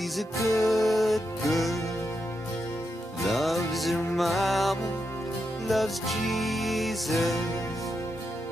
She's a good girl, loves her mama, loves Jesus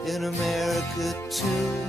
in America too.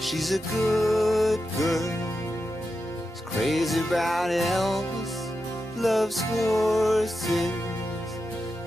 She's a good girl, is crazy about Elvis, loves horses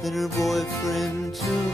and her boyfriend too.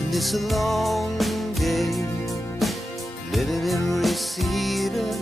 And it's a long Reseda.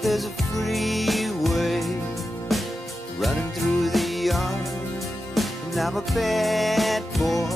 There's a freeway running through the yard. And I'm a bad boy,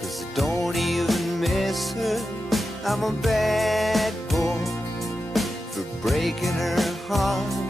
cause I don't even miss her. I'm a bad boy for breaking her heart.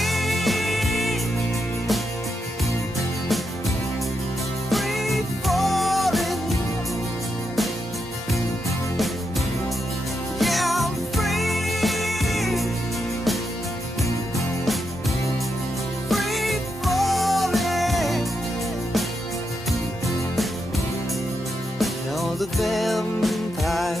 All the vampires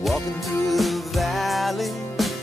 walking through the valley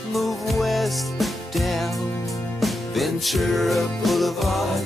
move west down Ventura Boulevard.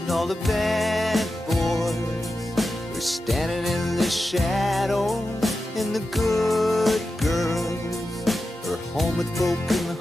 And all the bad boys are standing in the shadows, and the good girls are home with broken